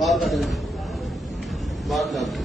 ਬਾਹਰ ਕੱਢ ਲੈ ਬਾਹਰ ਕੱਢ।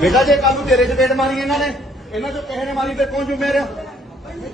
ਬੇਟਾ, ਜੇ ਕੱਲ ਨੂੰ ਤੇਰੇ ਚਪੇੜ ਮਾਰੀ ਇਹਨਾਂ ਨੇ, ਇਹਨਾਂ ਚੋਂ ਕਿਸੇ ਨੇ ਮਾਰੀ ਤੇ ਕੌਣ ਜ਼ਿੰਮੇਵਾਰ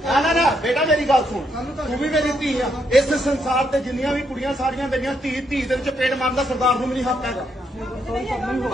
ਆ ਨਾ ਨਾ ਬੇਟਾ, ਮੇਰੀ ਗੱਲ ਸੁਣ। ਤੂੰ ਵੀ ਮੇਰੀ ਧੀ ਆ। ਇਸ ਸੰਸਾਰ ਤੇ ਜਿੰਨੀਆਂ ਵੀ ਕੁੜੀਆਂ ਸਾਰੀਆਂ ਮੇਰੀਆਂ ਧੀ ਧੀ ਦੇ ਵਿੱਚ ਚਪੇੜ ਮਾਰਨ ਸਰਦਾਰ ਨੂੰ ਵੀ ਨਹੀਂ ਹੱਕ ਹੈਗਾ।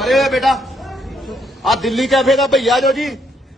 ਅਰੇ ਬੇਟਾ। ਆ ਦਿੱਲੀ ਕੈਫੇ ਦਾ ਭਈਆ ਜੋ ਜੀ,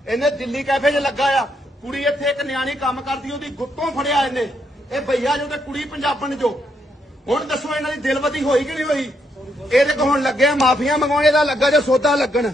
ਇਹਨੇ ਦਿੱਲੀ ਕੈਫੇ 'ਚ ਲੱਗਾ ਆ। ਕੁੜੀ ਇੱਥੇ ਇੱਕ ਨਿਆਣੀ ਕੰਮ ਕਰਦੀ, ਉਹਦੀ ਗੁੱਟੋਂ ਫੜਿਆ ਇਹਨੇ। ਇਹ ਭਈਆ ਜੋ ਤੇ ਕੁੜੀ ਪੰਜਾਬਣ ਜੋ। ਹੁਣ ਦੱਸੋ ਇਹਨਾਂ ਦੀ ਦਿਲਵਤੀ ਹੋਈ ਕਿ ਨਹੀਂ ਹੋਈ? ਇਹਦੇ ਕੋਲ ਹੁਣ ਲੱਗਿਆ ਮਾਫੀਆਂ ਮੰਗਵਾਉਣੇ ਦਾ ਲੱਗਾ ਜੇ ਸੌਦਾ ਲੱਗਣ?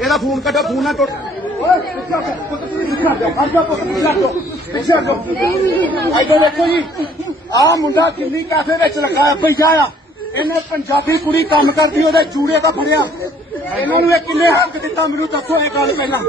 ਇਹਦਾ ਫੋਨ ਕੱਟੋ ਫੋਨ ਨਾ ਟੁੱਟ। ਆਈਡੋ ਦੇਖੋ ਜੀ ਆ ਮੁੰਡਾ ਦਿੱਲੀ ਕੈਫੇ ਵਿੱਚ ਲੱਗਾ ਹੈ ਆ। ਇਹਨੇ ਪੰਜਾਬੀ ਕੁੜੀ ਕੰਮ ਕਰਦੀ, ਉਹਦੇ ਜੂੜੇ ਦਾ ਫੜਿਆ। ਇਹਨਾਂ ਨੂੰ ਇਹ ਕਿੰਨੇ ਹੱਕ ਦਿੱਤਾ, ਮੈਨੂੰ ਦੱਸੋ ਇਹ ਗੱਲ ਪਹਿਲਾਂ।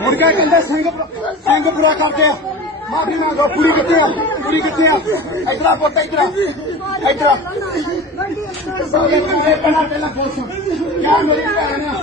ਮੁੜ ਕੇ ਕਹਿੰਦੇ ਸਿੰਘ ਸਿੰਘ ਕਰਦੇ ਆ। ਮਾਫੀ ਮੰਗੋ ਕੁੜੀ ਕਿੱਥੇ ਆ ਕੁੜੀ ਕਿੱਥੇ ਆ। ਇਧਰ ਪੁੱਤ, ਇਧਰ ਆ ਇਧਰ ਆ। ਪਹਿਲਾਂ ਪਹਿਲਾਂ ਬੋਲ ਸੁਣ ਮੇਰੀ ਭੈਣ ਆ।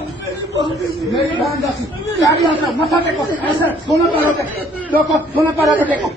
ਮੇਰੀ ਭੈਣ ਦਾ ਸੀ ਕਿਆ ਮੱਥਾ ਟੇਕੋ। ਐਸੇ, ਦੋਨੋਂ ਪੈਰੋਂ ਤੇ। ਦੇਖੋ ਦੋਨੋਂ ਪੈਰੋਂ ਤੇ ਟੇਕੋ।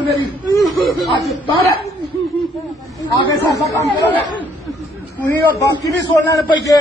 ਮੇਰੀ ਅੱਜ ਬਾਹਰ ਆਗੇ ਸਾਸਾ ਕੰਮ ਕਰੋਗੇ। ਤੁਸੀਂ ਉਹ ਬਾਕੀ ਵੀ ਸੁਣਨ ਪਈਏ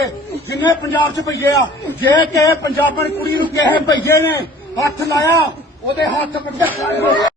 ਜਿੰਨੇ ਪੰਜਾਬ ਚ ਪਈਏ ਆ, ਜੇ ਕਿਸੇ ਪੰਜਾਬਣ ਕੁੜੀ ਨੂੰ ਕਿਸੇ ਭਈਏ ਨੇ ਹੱਥ ਲਾਇਆ, ਉਹਦੇ ਹੱਥ ਪੱਟੇ